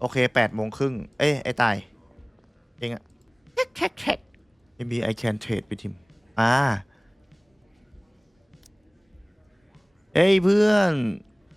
โอเคแปดโมงครึ่งเอ้ยไอ้ตายเองอะแคกแคกแคก maybe I can trade with him อ่าเอ้ยเพื่อน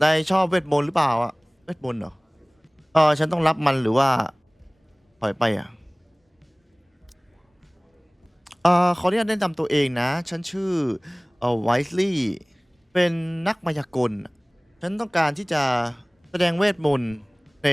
นายชอบเวทมนต์หรือเปล่าอะเวทมนต์เหรอเออฉันต้องรับมันหรือว่าถอยไปอะเออขออนุญาตแนะนำตัวเองนะ ฉันชื่อเออไวส์ลี่เป็นนักมายากล ฉันต้องการที่จะแสดงเวทมนต์ใน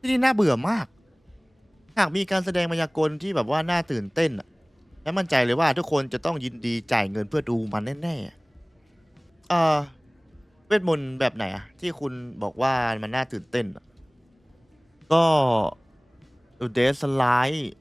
ที่นี่น่าเบื่อมาก หากมีการแสดงมายากลที่แบบว่าน่าตื่นเต้นอะและมั่นใจเลยว่าทุกคนจะต้องยินดีจ่ายเงินเพื่อดูมันแน่ๆเออเวทมนต์แบบไหนอะที่คุณบอกว่ามันน่าตื่นเต้นอะก็เดสไลด์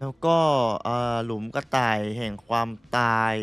แล้วก็เอ่อหลุมกระต่ายแห่งความตาย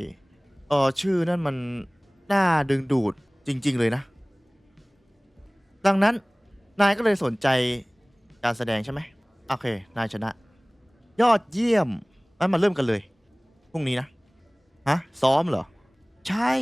เออชื่อนั่นมันน่าดึงดูดจริง ๆ เลยนะ ดังนั้นนายก็เลยสนใจ การแสดงใช่ไหมโอเค นายชนะ ยอดเยี่ยมงั้นมาเริ่มกันเลยพรุ่งนี้นะฮะซ้อมเหรอ ใช่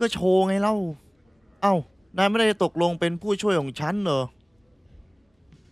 ก็โชว์ไงเล่า เอ้านายไม่ได้ตกลงเป็นผู้ช่วยของฉันเหรอ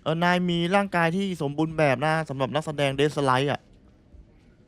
เออนายมีร่างกายที่สมบูรณ์แบบนะสำหรับนักแสดงเดสไลท์อะ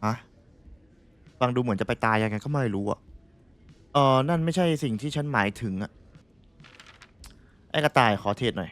ฮะฟังดูเหมือนจะไปตายยังไงก็ไม่รู้อะเออนั่นไม่ใช่สิ่งที่ฉันหมายถึงอะไอ้กระต่ายขอเทรดหน่อย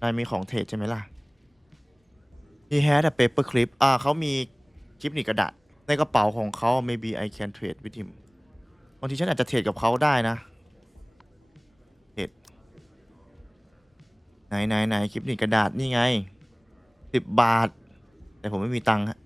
นายมีของเทรดใช่ไหมล่ะ He had a paper clip อ่าเขามีคลิปหนีบกระดาษ ในกระเป๋าของเขา maybe I can trade with him บางทีฉันอาจจะเทรดกับเขาได้นะเทรดไหนไหนไหนคลิปหนีบกระดาษนี่ไงสิบบาท แต่ผมไม่มีตังค์ฮะ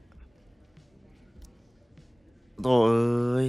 โตเอ้ย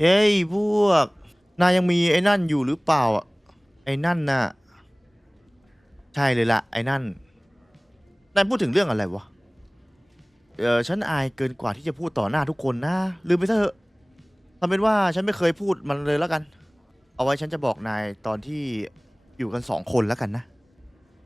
เฮ้ย พวก นายยังมีไอ้นั่นอยู่หรือเปล่าอะ ไอ้นั่นน่ะ ช่เลยละไอ้นั่นนายพูดถึงเรื่องอะไรวะ เออฉันอายเกินกว่าที่จะพูดต่อหน้าทุกคนนะ ลืมไปเถอะทำเป็นว่าฉันไม่เคยพูดมันเลยแล้วกัน เอาไว้ฉันจะบอกนายตอนที่อยู่กันสองคนแล้วกันนะ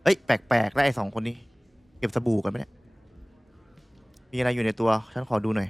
เอ้ยแปลกๆแล้วไอ้สองคนนี้ เก็บสบู่กันไหมเนี่ย มีอะไรอยู่ในตัว ฉันขอดูหน่อย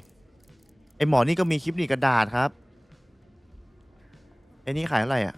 ไอ้หมอนี่ก็มีคลิปหนีบกระดาษครับ ไอ้นี่ขายเท่าไหร่อะ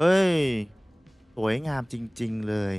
เฮ้ย สวยงามจริง ๆ เลย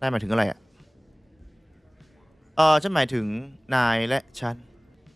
นายหมายถึงอะไรอะ เออฉันหมายถึงนายและฉัน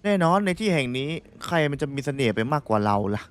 แน่นอนในที่แห่งนี้ใครมันจะมีเสน่ห์ไปมากกว่าเราล่ะ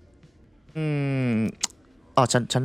อืมอ๋อฉัน ฉัน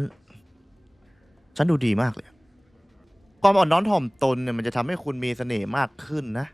ฉันดูดีมากเลย ความอ่อนน้อมถ่อมตนเนี่ยมันจะทำให้คุณมีเสน่ห์มากขึ้นนะ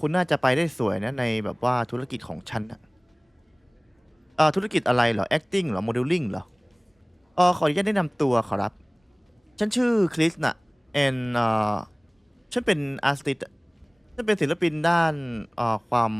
คุณน่าจะไปได้สวยนะในแบบว่าธุรกิจของฉันอะเอ่อธุรกิจอะไรเหรอ acting เหรอ modeling เหรอ เออขออนุญาตแนะนำตัวขอรับ ฉันชื่อคริสนะ and เออฉันเป็นอาร์ติสฉันเป็นศิลปินด้านเอ่อความ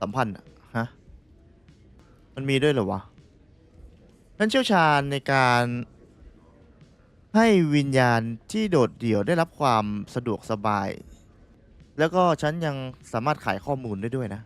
สัมพันธ์อะฮะ มันมีด้วยเหรอวะ ฉันเชี่ยวชาญในการให้วิญญาณที่โดดเดี่ยวได้รับความสะดวกสบาย แล้วก็ฉันยังสามารถขายข้อมูลได้ด้วยนะ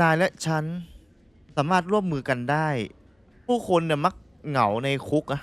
นายและฉันสามารถร่วมมือกันได้ ผู้คนเนี่ยมัก เหงาในคุกอะ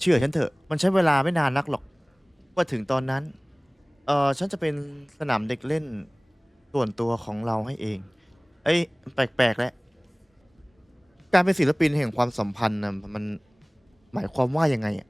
เชื่อฉันเถอะ มันใช้เวลาไม่นานนักหรอก ว่าถึงตอนนั้น เออฉันจะเป็นสนามเด็กเล่นส่วนตัวของเราให้เอง เอ้ย แปลกๆแล้วการเป็นศิลปินแห่งความสัมพันธ์นะมันหมายความว่ายังไงอะ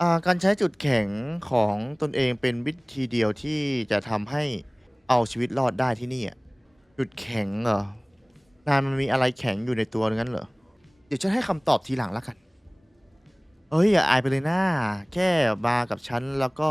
อ่าการใช้จุดแข็งของตนเองเป็นวิธีเดียวที่จะทำให้เอาชีวิตรอดได้ที่นี่อะจุดแข็งเหรอนายมันมีอะไรแข็งอยู่ในตัวงั้นเหรอ ดี๋ยวฉันให้คำตอบทีหลังแล้วกัน เอ้ยอย่าอายไปเลยนะแค่มากับฉันแล้วก็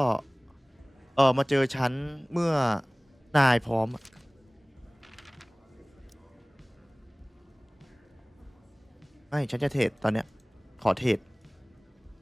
เออมาเจอฉันเมื่อนายพร้อม ไม่ ฉันจะเทรดตอนเนี้ย ขอเทรด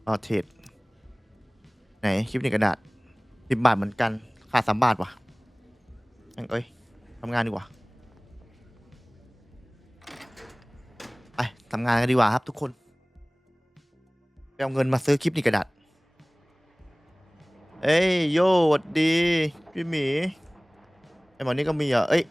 เออเทรดไหน คลิปนี้กระดาษสิบบาทเหมือนกัน ขาดสามบาทว่ะแม่งเอ้ยทำงานดีกว่า ไป ทำงานกันดีกว่าครับทุกคนไปเอาเงินมาซื้อคลิปนี้กระดาษเอ้ยโยหวัดดี พี่หมีไอหมอนี่ก็มีเหรอเอ้ย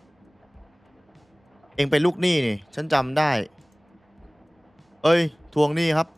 เองเป็นลูกหนี้นี่ ฉันจำได้ เอ้ย ทวงหนี้ครับ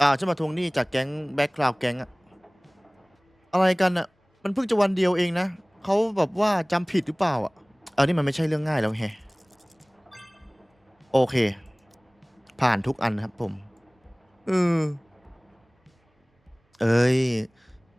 อ่าฉันมาทวงหนี้จากแก๊งแบ็คคลาวแก๊งอะอะไรกันอะมันเพิ่งจะวันเดียวเองนะเขาแบบว่าจำผิดหรือเปล่าอะเออนี่มันไม่ใช่เรื่องง่ายแล้วแฮะ โอเค ผ่านทุกอันครับผมเออเอ้ย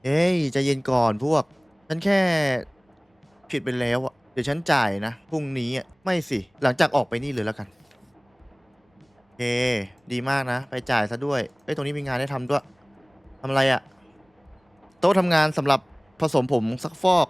เอ้ยใจะเย็นก่อนพวก ฉันแค่ผิดไปแล้วอะเดี๋ยวฉันจ่ายนะพรุ่งนี้อะไม่สิ หลังจากออกไปนี่เลยแล้วกัน โอเค ดีมากนะ ไปจ่ายซะด้วยเอ้ย ตรงนี้มีงานให้ทำด้วยทำอะไรอะโต๊ะทำงานสำหรับผสมผมซักฟอก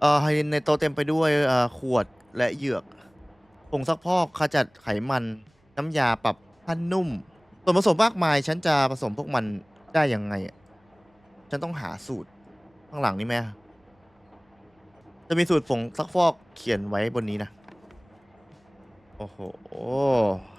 เอ่อให้ในโต๊ะเต็มไปด้วยเอ่อขวดและเหยือก ผงซักพอกขจัดไขมัน น้ำยาปรับผ้านุ่ม ส่วนผสมมากมาย ฉันจะผสมพวกมันได้ยังไงอะฉันต้องหาสูตร ข้างหลังนี่ไหมอะจะมีสูตรผงซักฟอกเขียนไว้บนนี้นะ โอ้โห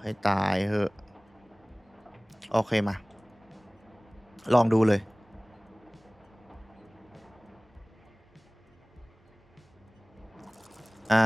ให้ตายเหอะ โอเคมา ลองดูเลย อ่า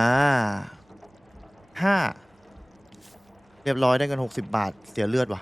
ห้าเรียบร้อยได้เงินหกสิบาท เสียเลือดว่ะ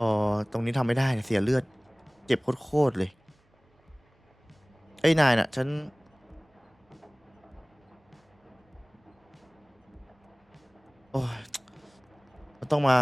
อ๋อตรงนี้ทำไม่ได้เสียเลือด เจ็บโคตรเลยไอ้นายน่ะ ฉัน โอ้ยมันต้องมา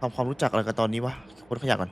ทำความรู้จักอะไรกันตอนนี้วะคนขยะก่อน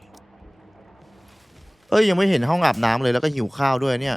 เอ้ย ยังไม่เห็นห้องอาบน้ำเลยแล้วก็หิวข้าวด้วยเนี่ย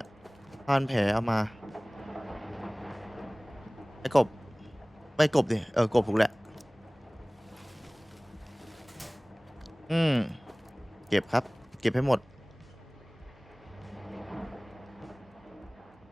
พานแผลเอามา ไอ้กบ ไม่กบดิเออกบถูกแหละ อืม เก็บครับ เก็บให้หมด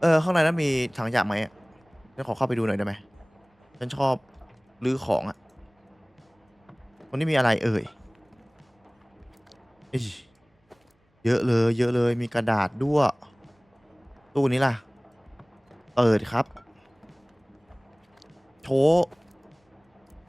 เออ ข้างในนั้นมีถังขยะไหมอะฉันขอเข้าไปดูหน่อยได้ไหมฉันชอบรื้อของอะตรงนี้มีอะไรเอ่ยเยอะเลย เยอะเลยมีกระดาษด้วยตู้นี้ล่ะ เปิดครับ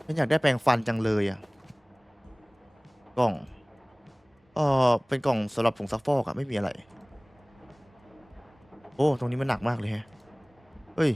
ฉันอยากได้แปรงฟันจังเลยอะกล่องเออเป็นกล่องสำหรับผงซักฟอกอะไม่มีอะไร โอ้ ตรงนี้มันหนักมากเลยแฮะ เฮ้ย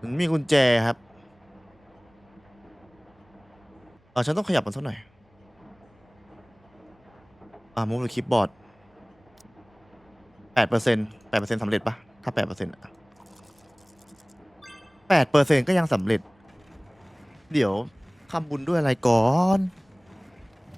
มันมีกุญแจครับเออฉันต้องขยับมันสักหน่อย อ่ามูฟหรือคลิปบอร์ดแปดเปอร์เซ็นต์แปดเปอร์เซ็นต์สำเร็จปะถ้าแปดเปอร์เซ็นต์ แปดเปอร์เซ็นต์ก็ยังสำเร็จ เดี๋ยวทำบุญด้วยอะไรก่อน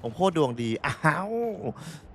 ผมโคตรดวงดี อ้าว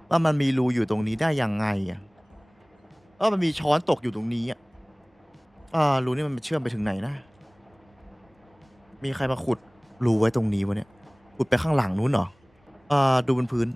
ว่ามันมีรูอยู่ตรงนี้ได้ยังไงอะเออมันมีช้อนตกอยู่ตรงนี้อะอ่ารูนี่มันเชื่อมไปถึงไหนนะ มีใครมาขุดรูไว้ตรงนี้วะเนี่ย ขุดไปข้างหลังนู้นเหรออ่าดูบนพื้น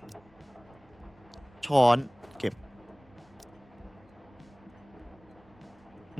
ช้อนเก็บ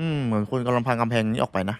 อืม เหมือนคนกำลังพังกำแพงนี้ออกไปนะ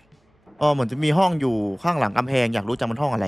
อ๋อเหมือนจะมีห้องอยู่ข้างหลังกำแพงอยากรู้จังมันห้องอะไร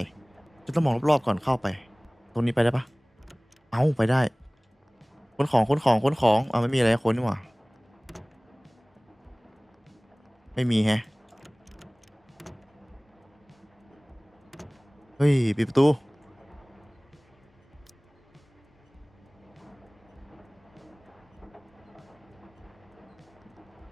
จะต้องมองรอบๆก่อนเข้าไป ตรงนี้ไปได้ปะเอ้าไปได้ค้นของค้นของค้นของอ่าไม่มีอะไรให้ค้นนี่หว่าไม่มีแฮะ เฮ้ยปิดประตู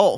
อ้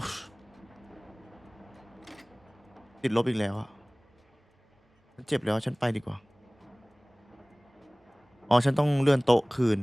ติดลบอีกแล้วอะฉันเจ็บแล้วฉันไปดีกว่า อ๋อ ฉันต้องเลื่อนโต๊ะคืน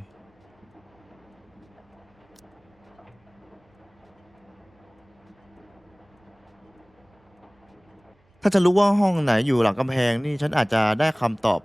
ถ้าจะรู้ว่าห้องไหนอยู่หลังกำแพงนี่ฉันอาจจะได้คำตอบ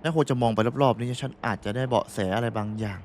และคจะมองไปรอบๆนี่ฉันอาจจะได้เบาะแสอะไรบางอย่าง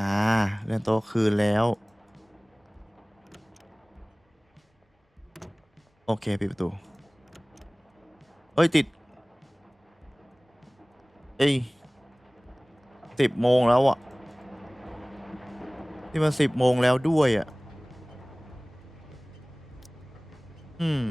อ่าเลื่อนโต๊ะคืนแล้ว โอเคปิดประตู เอ้ย ติด เอ้ยสิบโมงแล้วอะนี่มันสิบโมงแล้วด้วยอะอืม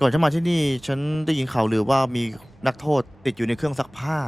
ก่อนจะมาที่นี่ ฉันได้ยินข่าวลือว่ามีนักโทษติดอยู่ในเครื่องซักผ้า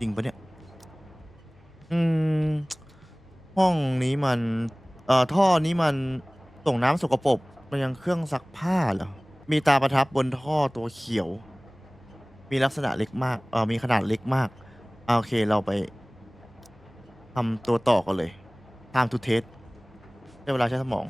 จริงปะเนี่ย อืม ห้องนี้มัน เอ่อ ท่อนี้มันส่งน้ำสกปรกมายังเครื่องซักผ้าเหรอ มีตาประทับบนท่อตัวเขียว มีลักษณะเล็กมาก เอ่อ มีขนาดเล็กมากอ่าโอเค เราไปทำตัวต่อกันเลย time to test ได้เวลาใช้สมอง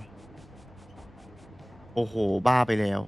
โอ้โห บ้าไปแล้ว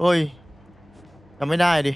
โอ้ยจำไม่ได้ดิ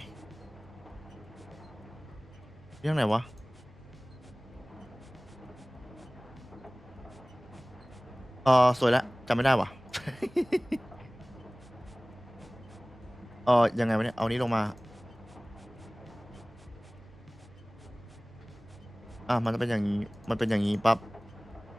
เรื่องไหนวะ เออสวยแล้วจำไม่ได้วะเออยังไงวะเนี่ย เอานี้ลงมา อะ มันเป็นอย่างนี้ มันเป็นอย่างนี้ปั๊บ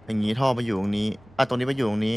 อย่างนี้ท่อไปอยู่ตรงนี้ อะ ตรงนี้ไปอยู่ตรงนี้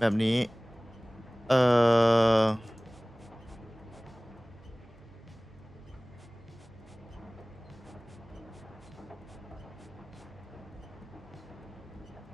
แบบนี้ เออ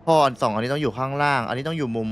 ท่ออันสองอันนี้ต้องอยู่ข้างล่าง อันนี้ต้องอยู่มุม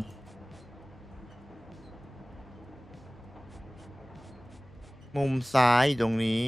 มุมซ้ายตรงนี้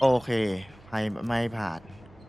โอเคไม่ไม่ผ่าน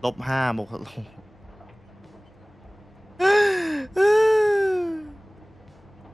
ลบห้าบวกลบ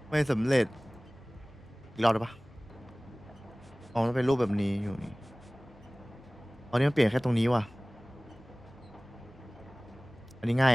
ไม่สำเร็จ อีกรอบได้ปะอ๋อมันเป็นรูปแบบนี้อยู่นี่อ๋อนี่มันเปลี่ยนแค่ตรงนี้ว่ะ อันนี้ง่าย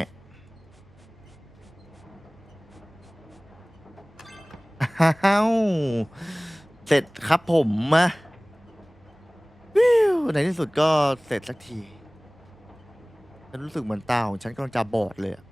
อ้าว เสร็จครับผมมาวิวในที่สุดก็เสร็จสักที ฉันรู้สึกเหมือนตาของฉันกำลังจะบอดเลยอะ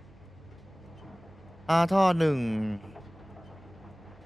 อาท่อหนึ่ง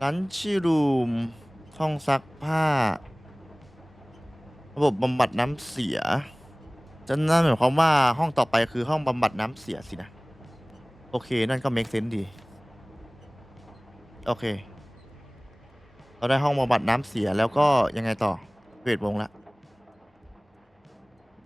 ลันชิรูม ห้องซักผ้า ระบบบำบัดน้ำเสียจะนั่นหมายความว่าห้องต่อไปคือห้องบำบัดน้ำเสียสินะ โอเค นั่นก็ make sense ดี โอเค เราได้ห้องบำบัดน้ำเสียแล้วก็ยังไงต่อเวทวงละ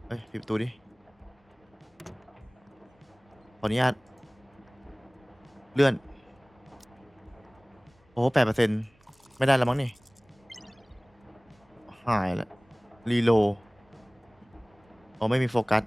เฮ้ยปิดประตูดิ ขออนุญาต เลื่อน อ้แปดเปอร์เซ็นไม่ได้แล้วมั้งนี่ หายแล้วรีโลอ๋อไม่มีโฟกัส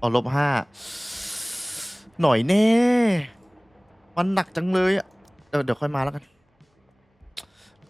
อ๋อลบห้าหน่อยแน่ มันหนักจังเลยอะเดี๋ยวเดี๋ยวค่อยมาแล้วกัน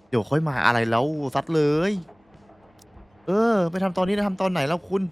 เดี๋ยวค่อยมาอะไรแล้วซัดเลย เออ ไปทำตอนนี้นะทำตอนไหนแล้วคุณ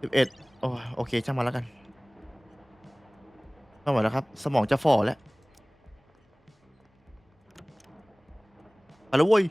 สิบเอ็ดโอ้โอเคช่างมาแล้วกันไม่ไหวแล้วครับ สมองจะฝ่อแล้ว ไปแล้วเว้ย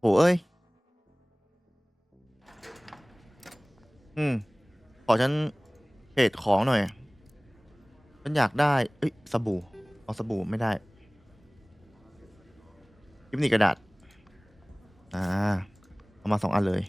โหเอ้ย อืม ขอฉันเพจของหน่อย ฉันอยากได้ เอ้ย สบู่ เอาสบู่ไม่ได้กิมนี่กระดาษ อ่า เอามาสองอันเลย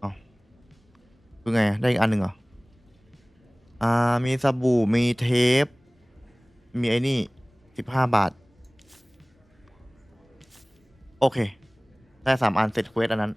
เอาคือไง ได้อีกอันหนึ่งเหรอ อ่า มีสบู่ มีเทป มีไอ้นี่สิบห้าบาท โอเค ได้สามอันเสร็จเควสอันนั้น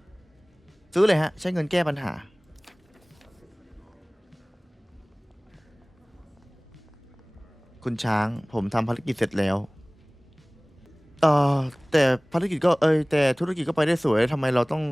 ซื้อเลยฮะ ใช้เงินแก้ปัญหา คุณช้าง ผมทำภารกิจเสร็จแล้วเออแต่ภารกิจก็เอยแต่ธุรกิจก็ไปได้สวยทำไมเราต้อง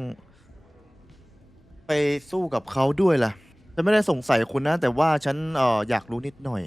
ไปสู้กับเขาด้วยล่ะ ฉันไม่ได้สงสัยคุณนะ แต่ว่าฉันเอ่ออยากรู้นิดหน่อย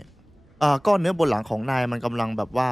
อ่าก้อนเนื้อบนหลังของนายมันกำลังแบบว่า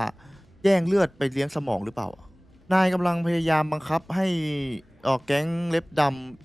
แย่งเลือดไปเลี้ยงสมองหรือเปล่า นายกำลังพยายามบังคับให้เออแก๊งเล็บด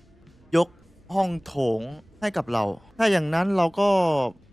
ำยกห้องโถงให้กับเรา ถ้าอย่างนั้นเราก็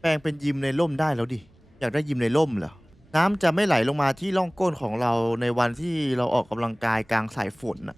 แปลงเป็นยิมในร่มได้แล้วดิ อยากได้ยิมในร่มเหรอ น้ำจะไม่ไหลลงมาที่ร่องก้นของเราในวันที่เราออกกำลังกายกลางสายฝนน่ะ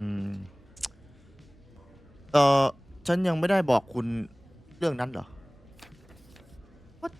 อืม เออ ฉันยังไม่ได้บอกคุณเรื่องนั้นเหรอ What?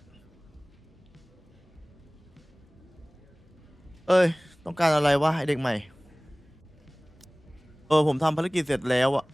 เอ้ย ต้องการอะไรวะไอเด็กใหม่ เออ ผมทำภารกิจเสร็จแล้วอะ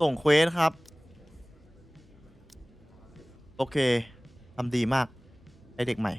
ส่งเควสครับ โอเคทำดีมาก ไอเด็กใหม่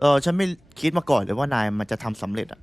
เออ ฉันไม่คิดมาก่อนเลยว่านายมันจะทำสำเร็จอะ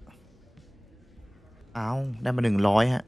เอาได้มาหนึ่งร้อยฮะ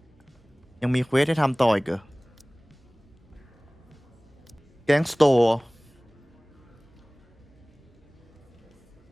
ยังมีเควสให้ทำต่ออีกเหรอ แก๊งสโตร์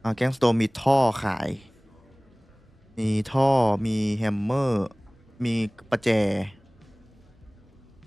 อ่าแก๊งสโตร์มีท่อขาย มีท่อมีแฮมเมอร์ มีประแจ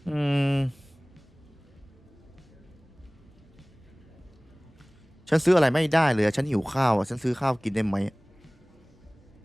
อืม ฉันซื้ออะไรไม่ได้เลยอะฉันหิวข้าวอะ ฉันซื้อข้าวกินได้ไหม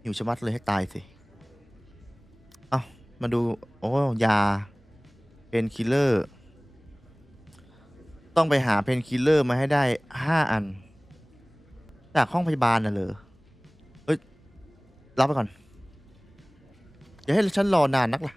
หิวชะมัดเลยให้ตายสิ เอามาดู โอ้ยาเป็นคิลเลอร์ ต้องไปหาเพนคิลเลอร์มาให้ได้ห้าอัน จากห้องพยาบาลน่ะเหรอเอ้ย รับไปก่อน อย่าให้ฉันรอนานนักล่ะ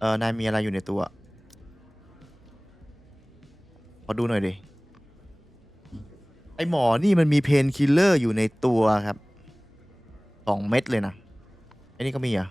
เออนายมีอะไรอยู่ในตัว ขอดูหน่อยดิ ไอหมอนี่มันมีเพนคิลเลอร์อยู่ในตัวครับ สองเม็ดเลยนะ ไอนี่ก็มีเหรอะ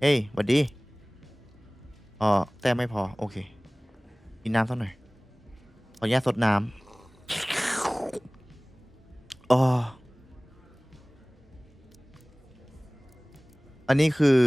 เฮ้ยหวัดดีอ๋อแต่ไม่พอ โอเค กินน้ำสักหน่อย ออนุญาตสดน้ำอ๋ออันนี้คือ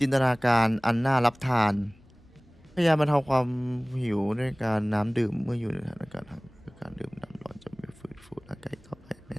จินตนาการอันน่ารับทาน พยายามบรรเทาความหิวด้วยการน้ำดื่มเมื่ออยู่ในสถานการณ์ทางการดื่มน้ำร้อนจะไม่ฝืดฟูร่างกายต่อไปแม่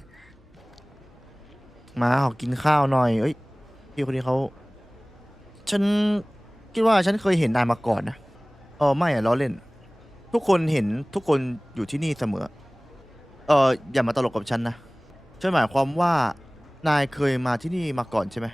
มาขอกินข้าวหน่อย เอ้ยพี่คนนี้เขาฉันคิดว่าฉันเคยเห็นนายมาก่อนนะเออไม่อะล้อเล่น ทุกคนเห็นทุกคนอยู่ที่นี่เสมอ เอออย่ามาตลกกับฉันนะฉันหมายความว่านายเคยมาที่นี่มาก่อนใช่ไหม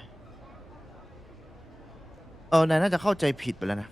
เออนายน่าจะเข้าใจผิดไปแล้วนะ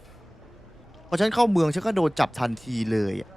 พอฉันเข้าเมืองฉันก็โดนจับทันทีเลยอะ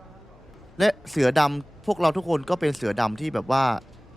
และเสือดำพวกเราทุกคนก็เป็นเสือดำที่แบบว่า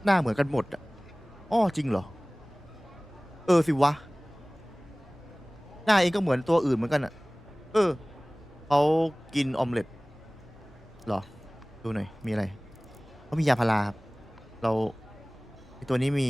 หน้าเหมือนกันหมดอะอ้อจริงเหรอ เออสิวะ หน้าเองก็เหมือนตัวอื่นเหมือนกันอะเออเขากินออมเล็ต หรอ ดูหน่อย มีอะไรเขามียาพาราครับ เราไอตัวนี้มี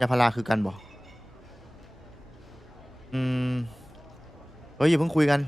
ยาพาราคือกันบอกอืม เฮ้ยอย่าเพิ่งคุยกัน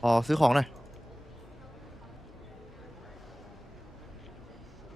ขอซื้อของหน่อย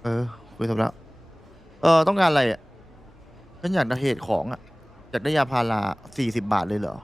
เออ คุยจบแล้ว เออ ต้องการอะไรอะ ฉันอยากได้เหตุของอะ อยากได้ยาพาราสี่สิบบาทเลยเหรอ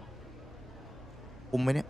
คุ้มไหมเนี่ย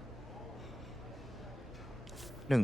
หนึ่ง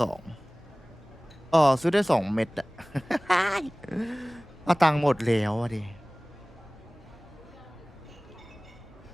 สองอ๋อซื้อได้สองเม็ดอะเอาตังค์หมดแล้วอะดิ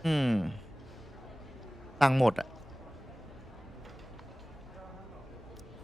อืม ตังค์หมดอะ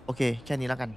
โอเค แค่นี้แล้วกัน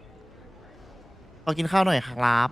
ขอกินข้าวหน่อยครับ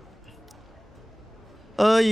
เอ้ย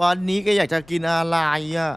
วันนี้แกอยากจะกินอะไรอะ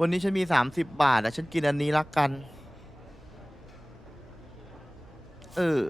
วันนี้ฉันมีสามสิบบาทอะฉันกินอันนี้ละกัน เออ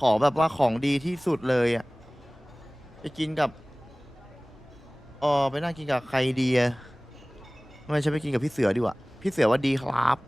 ขอแบบว่าของดีที่สุดเลยอะไปกินกับเออไปนั่งกินกับใครดีอะไม่ฉันไปกินกับพี่เสือดีกว่าพี่เสือว่าดีครับ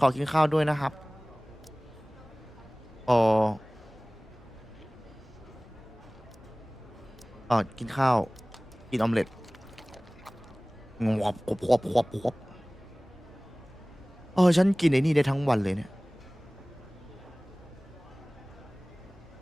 ขอกินข้าวด้วยนะครับอ๋ออ๋อกินข้าว กินออมเล็ตงวบควบควบควบควบเออฉันกินไอ้นี่ได้ทั้งวันเลยเนี่ย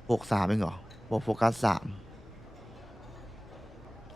โฟกสามเองเหรอโฟโฟกัสสาม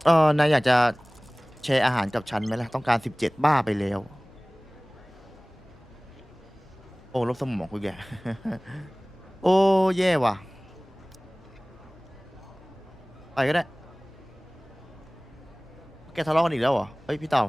เออนายอยากจะแชร์อาหารกับฉันไหมล่ะ ต้องการสิบเจ็ดบ้าไปแล้ว โอ้ลบสมองคุยแก โอ้ แย่ว่ะ ไปก็ได้ แกทะเลาะกันอีกแล้วเหรอ เฮ้ย พี่เต่า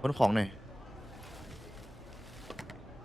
ขนของหน่อย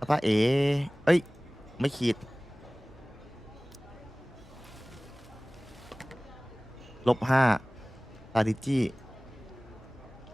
ป้าเอ๋เอ้ย ไม่ขีด ลบห้าตาดิจี้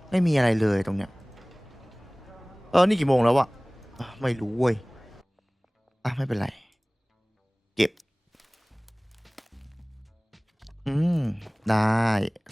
ไม่มีอะไรเลยตรงเนี้ย เออ นี่กี่โมงแล้ววะอะไม่รู้เว้ย อะ ไม่เป็นไร เก็บ อืม ได้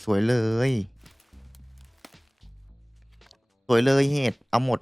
สวยเลย สวยเลยเห็ดเอาหมด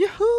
ยูฮู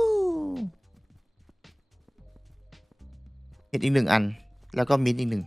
เห็ดอีกหนึ่งอัน แล้วก็มิ้นท์อีกหนึ่ง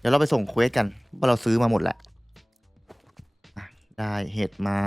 เดี๋ยวเราไปส่งเควสกันเพราะเราซื้อมาหมดแหละได้เห็ดมา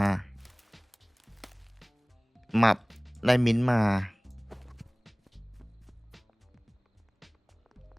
หมับได้มิ้นมา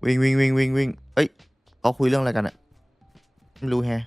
วิ่งวิ่งวิ่งวิ่งวิ่งเอ้ยเขาคุยเรื่องอะไรกันอะไม่รู้แฮะ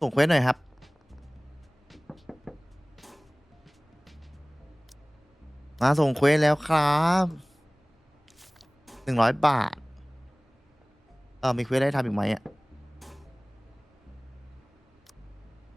ส่งเควสหน่อยครับ มาส่งเควสแล้วครับ นึ่งร้อยบาท เออมีเควสได้ทำอีกไหมอะ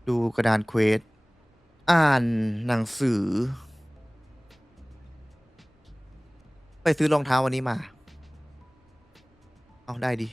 ดูกระดานเควส อ่านหนังสือ ไปซื้อรองเท้าวันนี้มา เอาได้ดิ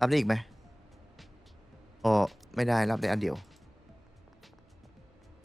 รับได้อีกไหมอ๋อไม่ได้รับได้อันเดียว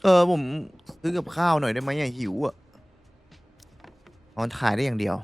เออ ผมซื้อกับข้าวหน่อยได้ไหมอย่าหิวอะ อ๋อถ่ายได้อย่างเดียว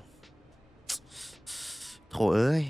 โถเอ้ย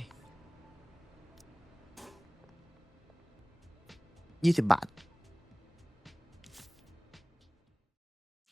ยี่สิบบาท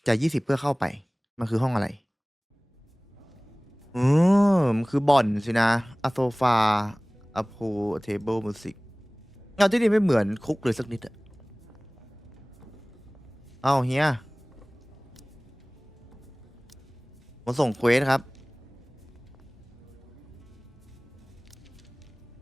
จ่ายยี่สิบเพื่อเข้าไป มันคือห้องอะไร อืมมันคือบ่อนสินะอะโซฟาอะโพเทเบิลมิวสิกเอาที่นี่ไม่เหมือนคุกเลยสักนิดอะเอาเฮีย มส่งเควสครับ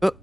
เออ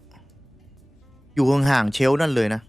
อยู่ห่างๆเชลนั่นเลยนะ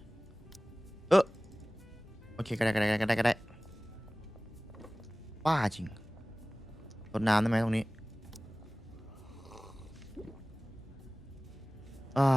เออโอเคก็ได้ก็ได้ก็ได้ก็ได้บ้าจริงรดน้ำได้ไหมตรงนี้อ่า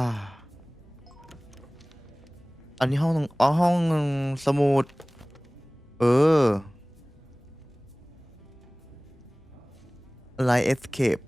อันนี้ห้องตรงอ๋อ ห้องสมุด เออ ไลท์เอสเคป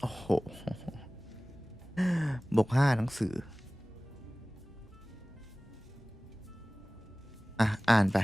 โอ้โห บวกห้าหนังสือ อะ อ่านไป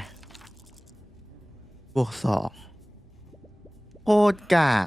บวกสองโคตรกาก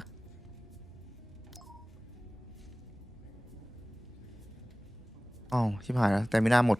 อ้าวชิบหายแล้วแต่ไม่น่าหมด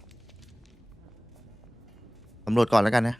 สำรวจก่อนแล้วกันนะ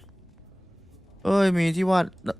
เอ้ย มีที่ว่าด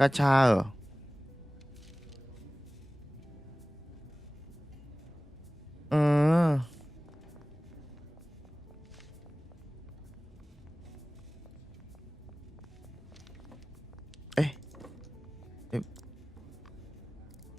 กาชาเหรอ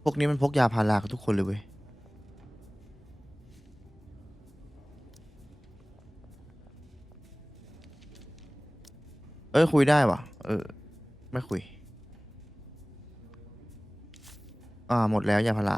พวกนี้มันพกยาพารากันทุกคนเลยเว้ย เอ้ย คุยได้ว่ะ เออ ไม่คุย อ่า หมดแล้วยาพารา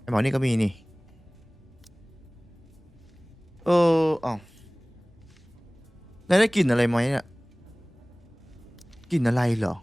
ไอหมอนี่ก็มีนี่ เอออ๋อนายได้กลิ่นอะไรไหมเนี่ย กลิ่นอะไรเหรอ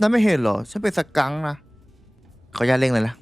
นายไม่เห็นเหรอ ฉันเป็นสกังค์นะขออนุญาตเร่งเลยนะ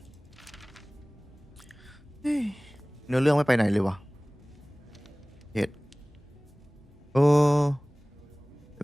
เนื้อเรื่องไม่ไปไหนเลยวะเหตุเออ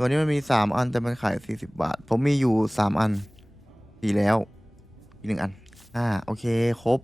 วันนี้มันมีสามอันแต่มันขายสี่สิบบาท ผมมีอยู่สามอันดีแล้ว อีกหนึ่งอัน อ่า โอเค ครบ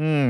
อืม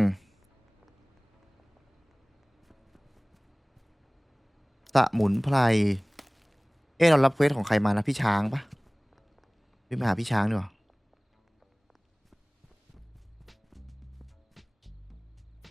สมุนไพร อ๊ะเรารับเควสของใครมานะพี่ช้างปะพี่มาหาพี่ช้างดีกว่า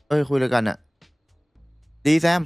เอ้ยคุยเลยกันอะดีแซม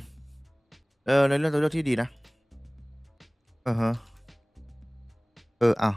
เออในเรื่องตัวเลือกที่ดีนะเออฮะเอออ้าว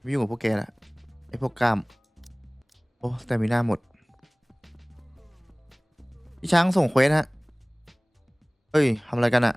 ไม่ยุ่งกับพวกแกละไอพวกกล้าม โอ้แต่มีหน้าหมด พี่ช้างส่งเควสฮะเอ้ยทำอะไรกันอะ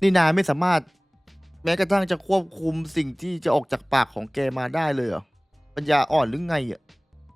นี่นายไม่สามารถ แม้กระทั่งจะควบคุมสิ่งที่จะออกจากปากของแกมาได้เลยเหรอปัญญาอ่อนหรือไงอะ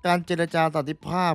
การเจรจาสันติภาพ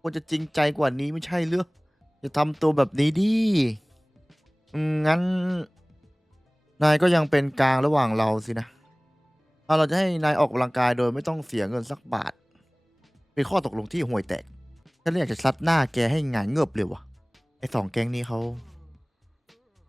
ควรจะจริงใจกว่านี้ไม่ใช่เหรืออย่าทำตัวแบบนี้ดิอืมงั้น นายก็ยังเป็นกลางระหว่างเราสินะถ้าเราจะให้นายออกกำลังกายโดยไม่ต้องเสียเงินสักบาท เป็นข้อตกลงที่ห่วยแตกฉันเลยอยากจะซัดหน้าแกให้หงายเงือบเลยวะไอสองแก๊งนี้เขา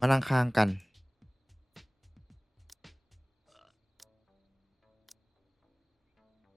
มานั่งข้างกัน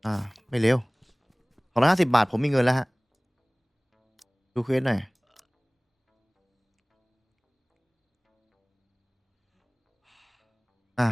อ่า ไม่เร็วสองร้อยห้าสิบบาท ผมมีเงินแล้วฮะ ดูเควสหน่อย อะ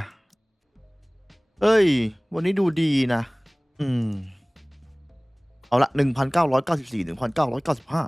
เอ้ย วันนี้ดูดีนะ อืม เอาละหนึ่งพันเก้าร้อยเก้าสิบสี่หนึ่งพันเก้าร้อยเก้าสิบห้า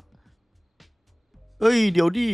เอ้ย เดี๋ยวดิ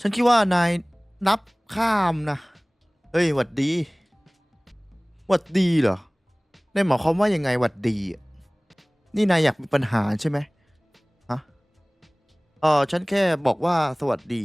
ฉันคิดว่านาย นับข้ามนะ เฮ้ยหวัดดี หวัดดีเหรอ ได้หมายความว่ายังไงหวัดดีอะนี่นายอยากมีปัญหาใช่ไหมฮะเออฉันแค่บอกว่าสวัสดี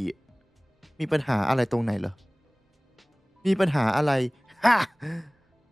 มีปัญหาอะไรตรงไหนเหรอ มีปัญหาอะไรฮะ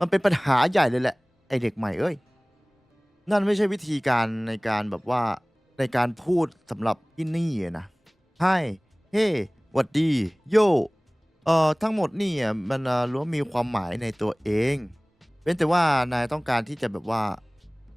มันเป็นปัญหาใหญ่เลยแหละ ไอเด็กใหม่เอ้ย นั่นไม่ใช่วิธีการในการแบบว่าในการพูดสำหรับที่นี่นะใช่เฮ้หวัดดี โย เอ่อทั้งหมดนี่อะมันอะล้วนมีความหมายในตัวเองเว้นแต่ว่านายต้องการที่จะแบบว่า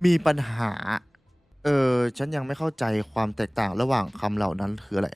มีปัญหา เออฉันยังไม่เข้าใจความแตกต่างระหว่างคำเหล่านั้นคืออะไร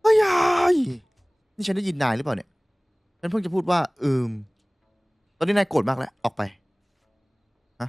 เฮ้ยยายนี่ฉันได้ยินนายหรือเปล่าเนี่ยฉันเพิ่งจะพูดว่าอืม ตอนนี้นายโกรธมากแล้ว ออกไปฮะ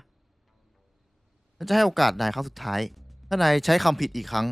ฉันจะให้โอกาสนายครั้งสุดท้าย ถ้านายใช้คำผิดอีกครั้ง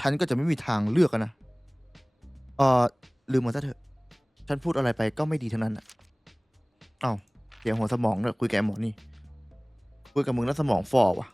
ฉันก็จะไม่มีทางเลือกนะเออลืมมันซะเถอะ ฉันพูดอะไรไปก็ไม่ดีทั้งนั้นอะเอ้าเสียหัวสมองเลยคุยกับไอ้หมอนี่ คุยกับมึงแล้วสมองฟอว่ะ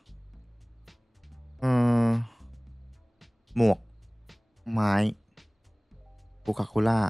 เออหมวก ไม้โคคาโคล่า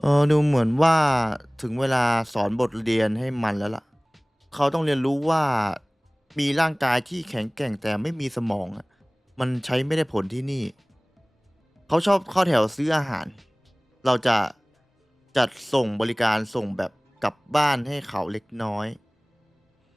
เออดูเหมือนว่าถึงเวลาสอนบทเรียนให้มันแล้วล่ะ เขาต้องเรียนรู้ว่ามีร่างกายที่แข็งแกร่งแต่ไม่มีสมองอะมันใช้ไม่ได้ผลที่นี่ เขาชอบเข้าแถวซื้ออาหาร เราจะจัดส่งบริการส่งแบบกลับบ้านให้เขาเล็กน้อย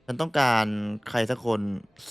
ฉันต้องการใครสักคน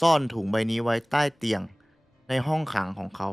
ซ่อนถุงใบนี้ไว้ใต้เตียงในห้องขังของเขา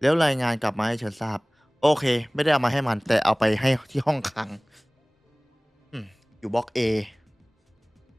แล้วรายงานกลับมาให้ฉันทราบ โอเค ไม่ได้เอามาให้มัน แต่เอาไปให้ที่ห้องขังออยู่บล็อกเอ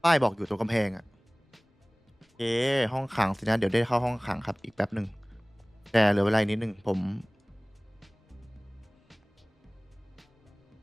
ป้ายบอกอยู่ตรงกำแพงอะโอเคห้องขังสินะ เดี๋ยวได้เข้าห้องขังครับอีกแป๊บหนึ่งแต่เหลือเวลานิดหนึ่งผม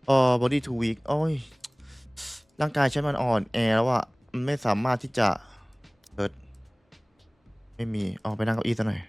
เอ่อ body too weak โอ้ย ร่างกายฉันมันอ่อนแอแล้วอะมันไม่สามารถที่จะเปิดไม่มีเอาไปนั่งเก้าอี้ซะหน่อย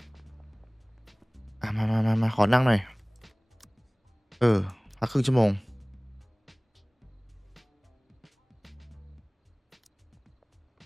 อะมามามามาขอนั่งหน่อย เออพักครึ่งชั่วโมง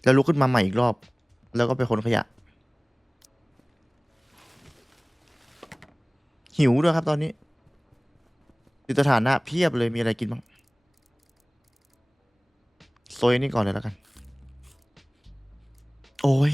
แล้วลุกขึ้นมาใหม่อีกรอบ แล้วก็ไปคนขยะ หิวด้วยครับตอนนี้ อยู่สถานะเพียบเลยมีอะไรกินบ้างโซยนี่ก่อนเลยแล้วกัน โอ้ย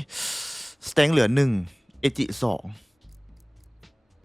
สเต็งเหลือหนึ่งเอจิสอง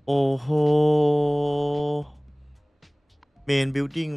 โอ้โหเมนบิลดิ้ง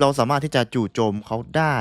เราสามารถที่จะจู่โจมเขาได้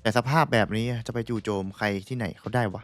แต่สภาพแบบนี้จะไปจู่โจมใครที่ไหนเขาได้วะ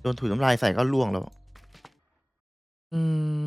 โดนถุยน้ำลายใส่ก็ล่วงแล้ว อืม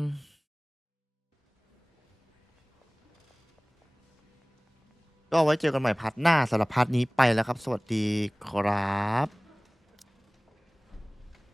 ก็ไว้เจอกันใหม่พาร์ทหน้าสำหรับพาร์ทนี้ไปแล้วครับ สวัสดีครับ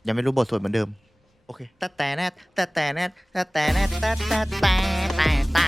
ยังไม่รู้บทสวดเหมือนเดิม โอเคแต่แต่แน่แต่แต่แน่แต่แต่แน่แต่แต่แต่แต่แต่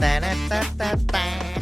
แต่แน่แต่แต่แต่